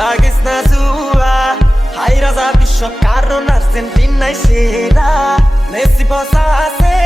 লাগিস না জুয়া। হাই রাজা বিশ্ব কারণ আর্জেন্টিনাই সেরা। মেসি বসা আছে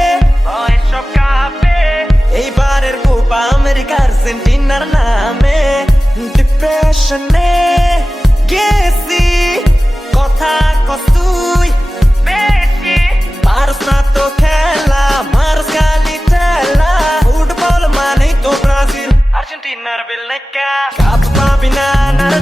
সব কাপে। এইবারের কোপা আমেরিকা আর্জেন্টিনার নামে। ডিপ্রেশনে গেছি কথা কতুই বেশি পারস না তো খেলা ফুটবল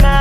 না।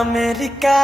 আমেরিকা।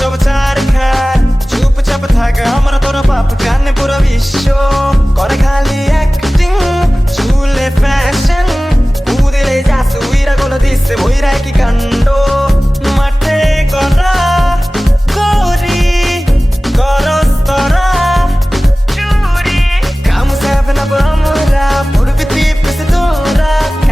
সব চারখার চুপচাপ থাকে আমরা তোর বাপ জানে পুরো বিশ্ব।